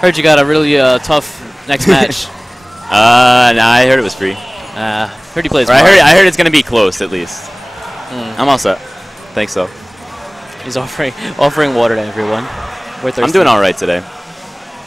Heard you got a really uh, tough next match. Uh, nah, I heard it was free. uh, heard he plays. Or I heard I heard it's gonna be close at least. Hmm. I'm all set. Thanks so. He's offering offering water to everyone. We're thirsty. I'm doing all right today.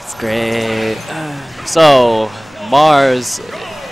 It's great. Uh, so Marss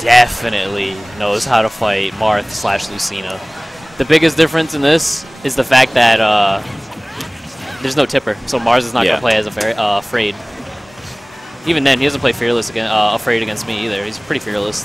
definitely knows how to fight Marth slash Lucina. The biggest difference in this is the fact that uh, there's no tipper, so Marss is not Yeah. gonna play as a uh, afraid. Even then, he doesn't play fearless again, uh, afraid against me either. He's pretty fearless.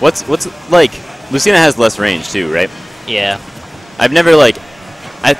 What's what's like? Lucina has less range too, right? Yeah. I've never like I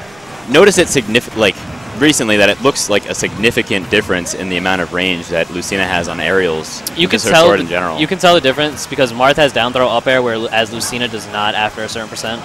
noticed it significant like recently that it looks like a significant difference in the amount of range that Lucina has on aerials. You can tell. in general. You can tell the difference because Marth has down throw up air, whereas Lucina does not after a certain percent.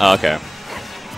oh, okay.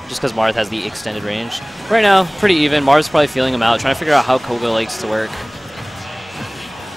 just because Marth has the extended range. Right now, pretty even. Marth's probably feeling him out, trying to figure out how Koga likes to work.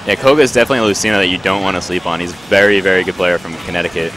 Yeah, Koga is definitely a Lucina that you don't want to sleep on. He's a very, very good player from Connecticut.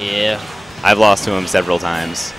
Yeah. I've lost to him several times.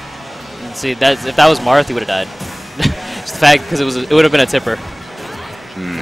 See, that's, if that was Marth, he would have died. just the fact, because it was, it would have been a tipper. Hmm.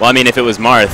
Well, I mean, if it was Marth,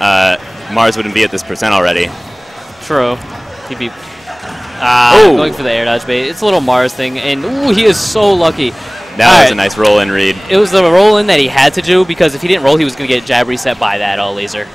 uh, Marss wouldn't be at this percent already. True. He'd be. Ah, Oh. going for the air dodge bait. It's a little Marss thing, and ooh, he is so lucky. That All was right. a nice roll in read. It was the roll in that he had to do because if he didn't roll, he was going to get jab reset by that uh, laser.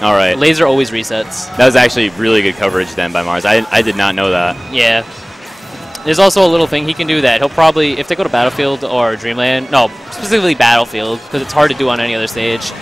All right. Laser always resets. That was actually really good coverage then by Marss. I, I did not know that. Yeah. There's also a little thing he can do that he'll probably, if they go to Battlefield or Dreamland, no, specifically Battlefield, because it's hard to do on any other stage.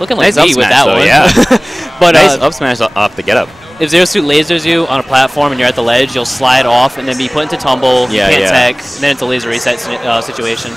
Looking like Nice me with that though, one. yeah. but nice uh, up smash off the get up. If Zero Suit lasers you on a platform and you're at the ledge, you'll slide off and then be put into tumble. Yeah, you can't yeah. tech, and then it's a laser reset uh, situation.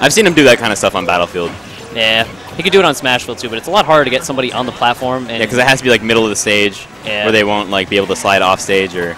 I've seen him do that kind of stuff on Battlefield. Yeah. He could do it on Smashville too, but it's a lot harder to get somebody on the platform. And Yeah, because it has to be like middle of the stage Yeah. where they won't like be able to slide off stage or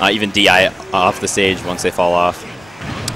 uh, even DI off the stage once they fall off.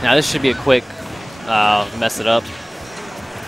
Now this should be a quick uh, mess it up.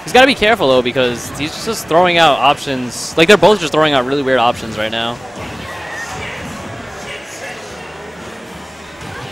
He's got to be careful though because he's just throwing out options. Like they're both just throwing out really weird options right now.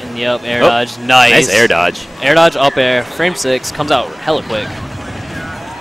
And yep, air Oh, dodge, nice. Nice air dodge. Air dodge up air, frame six comes out hella quick.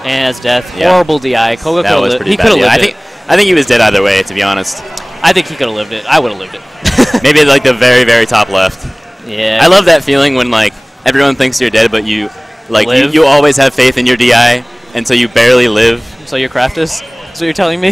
And it's death. Yeah. Horrible DI. Koga That was pretty He bad. could have Yeah, I lived think I think he was dead either way, to be honest. I think he could have lived it. I would have lived it. Maybe like the very very top left. Yeah. I love that feeling when like everyone thinks you're dead, but you like you, you always have faith in your DI, and so you barely live. So you're Craftus? That's what you're telling me?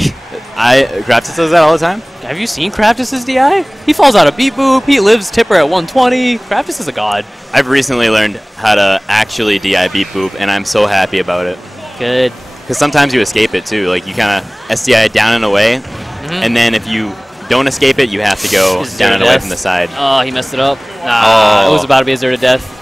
I Craftus does that all the time. Have you seen Craftus's DI? He falls out of beat boop. He lives tipper at 120. Craftus is a god. I've recently learned how to actually DI beat boop, and I'm so happy about it. Good. Because sometimes you escape it too. Like you kind of SDI down and away, mm-hmm. and then if you don't escape it, you have to go down and away from the side. Oh, he messed it up. Nah, Oh. it was about to be a zero to death.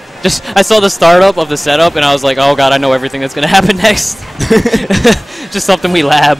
Just, I saw the startup of the setup, and I was like, oh god, I know everything that's gonna happen next. Just something we lab.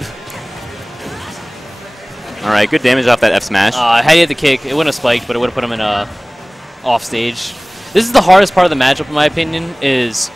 All right, good damage off that F smash. Uh, had he had the kick, it wouldn't have spiked, but it would have put him in a off stage. This is the hardest part of the matchup, in my opinion, is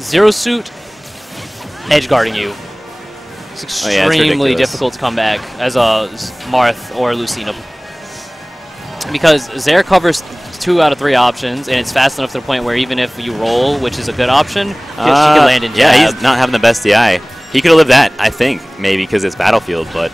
zero suit edge guarding you. It's Oh, yeah, it's extremely difficult to come back as a Marth or Lucina. Because Zair covers two out of three options, and it's fast enough to the point where even if you roll, which is a good option, she Uh, can land in yeah, he's not having the best DI. He could have lived that, I think, maybe because it's Battlefield, but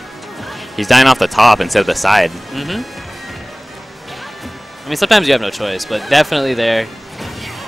he's dying off the top instead of the side. Mm-hmm. I mean, sometimes you have no choice, but definitely there.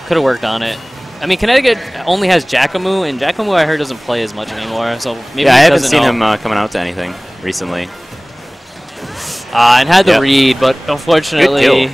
Could have worked on it. I mean, Connecticut only has Jackamu, and Jackamu I heard doesn't play as much anymore, so maybe yeah, I haven't seen know. him uh, coming out to anything recently. Uh, and had the Yep. read, but unfortunately.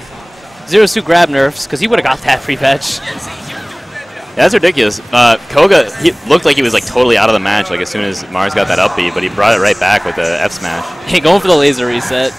Zero Suit grab nerfs because he would have got that free patch. That's ridiculous. Uh, Koga, he looked like he was like totally out of the match. Like as soon as Marss got that up B, but he brought it right back with the F smash. Hey, going for the laser reset.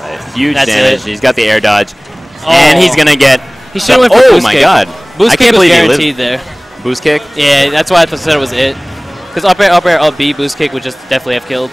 Right. Huge That's damage. it. He's got the air dodge, Oh. and he's gonna get. He should have went for oh my kick. god! Boost I can't believe he guaranteed lived. there. Boost kick. Yeah, that's why I said it was it. Because up air, up air, up B, boost kick would just definitely have killed.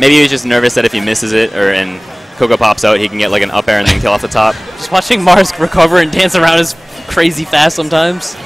Maybe he was just nervous that if he misses it or and Koga pops out, he can get like an up air and then kill off the top. Just watching Marss recover and dance around is crazy fast sometimes.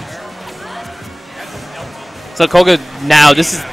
So Koga now this is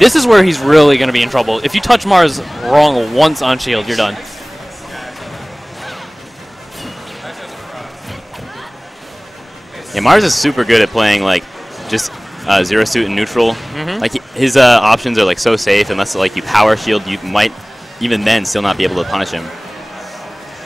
this is where he's really gonna be in trouble. If you touch Marss wrong once on shield, you're done. Yeah, Marss is super good at playing like just uh, zero suit and neutral. Mhm. Like his uh, options are like so safe. Unless like you power shield, you might even then still not be able to punish him.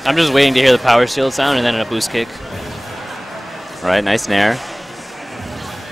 I'm just waiting to hear the power shield sound and then a boost kick. All right, nice nair.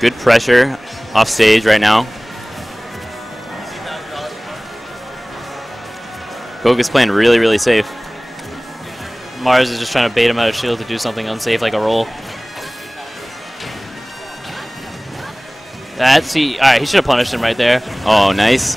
Good pressure off stage right now. Koga's playing really, really safe. Marss is just trying to bait him out of shield to do something unsafe like a roll. That's he. All right, he should have punished him right there. Oh, nice.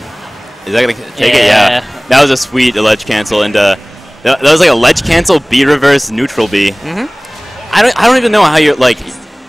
Is that gonna take it? Yeah. Yeah. That was a sweet ledge cancel, and uh, that, that was like a ledge cancel B reverse neutral B. Mm-hmm. I don't. I don't even know how you like.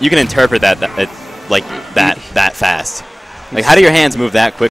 You can interpret that, that like that that fast. Like, how do your hands move that quick?